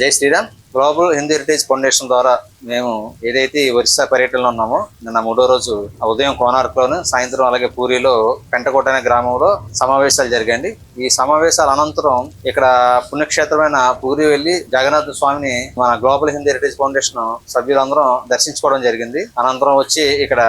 జై Sriram Global Hindu Heritage Foundation ద్వారా మేము ఏదైతే ఈ ఒరిస్సా పర్యటనలో ఉన్నామో నిన్న మూడో రోజు ఉదయం కోనార్క్లోను సాయంత్రం అలాగే పూరిలో పెంటకోట అనే గ్రామంలో సమావేశాలు జరిగాయండి. ఈ సమావేశాల అనంతరం ఇక్కడ పుణ్యక్షేత్రమైన పూరి వెళ్ళి జగన్నాథ స్వామిని మన గ్లోబల్ హిందీ హెరిటేజ్ ఫౌండేషన్ సభ్యులందరం దర్శించుకోవడం జరిగింది. అనంతరం వచ్చి ఇక్కడ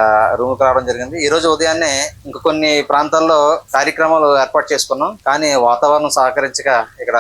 రూమ్కి రావడం జరిగింది. ఈ రోజు ఉదయాన్నే ఇంక కొన్ని ప్రాంతాల్లో కార్యక్రమాలు ఏర్పాటు చేసుకున్నాం. కానీ వాతావరణం సహకరించక ఇక్కడ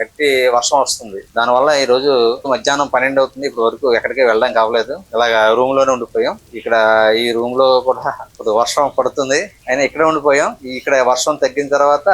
గట్టి వర్షం వస్తుంది. దానివల్ల ఈ రోజు మధ్యాహ్నం పన్నెండు అవుతుంది. ఇప్పటి వరకు ఎక్కడికి వెళ్ళడం కావలేదు. ఇలాగ రూమ్లోనే ఉండిపోయాం. ఇక్కడ ఈ రూమ్లో కూడా కొద్దిగా వర్షం పడుతుంది. అయినా ఇక్కడే ఉండిపోయాం. ఇక్కడ వర్షం తగ్గిన తర్వాత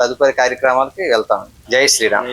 తదుపరి కార్యక్రమాలకి వెళ్తాం. జై శ్రీరామ్.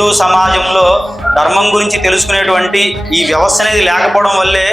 హిందూ సమాజంలో ధర్మం గురించి తెలుసుకునేటువంటి ఈ వ్యవస్థ అనేది లేకపోవడం వల్లే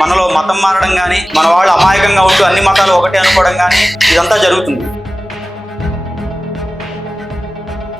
మనలో మతం మారడం కానీ మన వాళ్ళు అమాయకంగా ఉంటూ అన్ని మతాలు ఒకటే అనుకోవడం కానీ ఇదంతా జరుగుతుంది.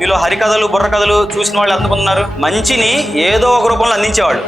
మీలో హరికథలు బుర్రకథలు చూసిన వాళ్ళు ఎంతమంది ఉన్నారు? మంచిని ఏదో ఒక రూపంలో అందించేవాళ్ళు.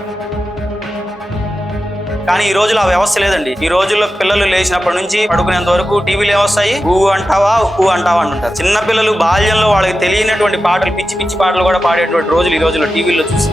కానీ ఈ రోజులో ఆ వ్యవస్థ లేదండి. ఈ రోజుల్లో పిల్లలు లేచినప్పటి నుంచి పడుకునేంత వరకు టీవీలు ఏమొస్తాయి ఊ అంటావా ఊ అంటావా అంటుంటారు. చిన్న పిల్లలు బాల్యంలో వాళ్ళకి తెలియనటువంటి పాటలు పిచ్చి పిచ్చి పాటలు కూడా పాడేటువంటి రోజులు ఈ రోజుల్లో టీవీలో చూసి.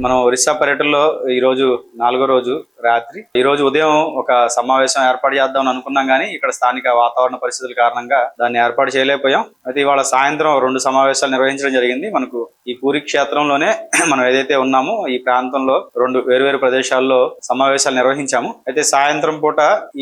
మనం ఒరిస్సా పర్యటనలో ఈరోజు నాలుగో రోజు రాత్రి. ఈ రోజు ఉదయం ఒక సమావేశం ఏర్పాటు చేద్దాం అనుకున్నాం కానీ ఇక్కడ స్థానిక వాతావరణ పరిస్థితుల కారణంగా దాన్ని ఏర్పాటు చేయలేకపోయాం. అయితే ఇవాళ సాయంత్రం రెండు సమావేశాలు నిర్వహించడం జరిగింది. మనకు ఈ పూరి క్షేత్రంలోనే మనం ఏదైతే ఉన్నామో ఈ ప్రాంతంలో రెండు వేరువేరు ప్రదేశాల్లో సమావేశాలు నిర్వహించాము. అయితే సాయంత్రం పూట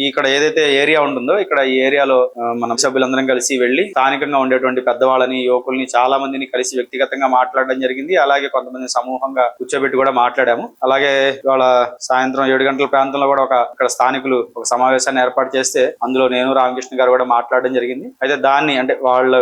ఇక్కడ ఏదైతే ఏరియా ఉంటుందో ఇక్కడ ఈ ఏరియాలో ఆ, మన సభ్యులందరం కలిసి వెళ్ళి స్థానికంగా ఉండేటువంటి పెద్దవాళ్ళని యువకుల్ని చాలా మందిని కలిసి వ్యక్తిగతంగా మాట్లాడడం జరిగింది. అలాగే కొంతమంది సమూహంగా కూర్చోబెట్టి కూడా మాట్లాడాము. అలాగే ఇవాళ సాయంత్రం ఏడు గంటల ప్రాంతంలో కూడా ఒక ఇక్కడ స్థానికులు ఒక సమావేశాన్ని ఏర్పాటు చేస్తే అందులో నేను రామకృష్ణ గారు కూడా మాట్లాడడం జరిగింది. అయితే దాన్ని అంటే వాళ్ళు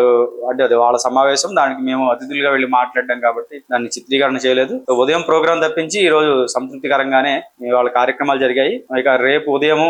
అంటే అది వాళ్ళ సమావేశం దానికి మేము అతిథులుగా వెళ్ళి మాట్లాడడం కాబట్టి దాన్ని చిత్రీకరణ చేయలేదు. ఉదయం ప్రోగ్రాం తప్పించి ఈ రోజు సంతృప్తికరంగానే వాళ్ళ కార్యక్రమాలు జరిగాయి. ఇక రేపు ఉదయం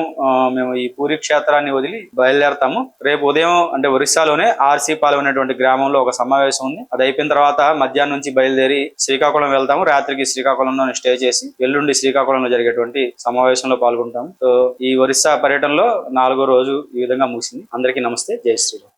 మేము ఈ పూరి క్షేత్రాన్ని వదిలి బయలుదేరతాము. రేపు ఉదయం అంటే ఒరిస్సాలోనే ఆర్సీపాలెం అనేటువంటి గ్రామంలో ఒక సమావేశం ఉంది. అది అయిపోయిన తర్వాత మధ్యాహ్నం నుంచి బయలుదేరి శ్రీకాకుళం వెళ్తాము. రాత్రికి శ్రీకాకుళంలో స్టే చేసి ఎల్లుండి శ్రీకాకుళంలో జరిగేటువంటి సమావేశంలో పాల్గొంటాం సో ఈ ఒరిస్సా పర్యటనలో నాలుగో రోజు ఈ విధంగా ముగిసింది. అందరికీ నమస్తే. జై శ్రీరామ్.